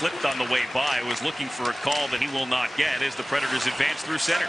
flipped on the way by. Was looking for a call that he will not get as the Predators advance through center.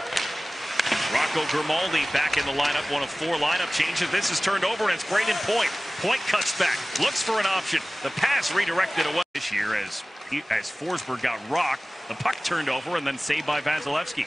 Rocco Grimaldi back in the lineup, one of four lineup changes. This is turned over and it's Brayden Point. Point cuts back, looks for an option. The pass redirected away this year as as Forsberg got rocked. The puck turned over and then saved by Vasilevskiy.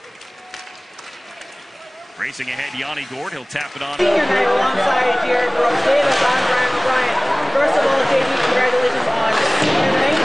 Racing ahead, Yanni Gourde. He'll tap it on. Alongside Jared Brooks Davis. I'm Brian O'Brien. First of all, JD, congratulations on senior night.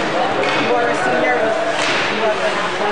You are a senior. You have been absolutely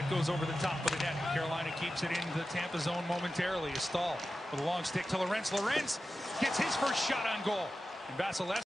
That goes over the top of the net. Carolina keeps it in the Tampa zone momentarily. A stall with a long stick to Lorentz. Lorentz gets his first shot on goal. And Vasilevskiy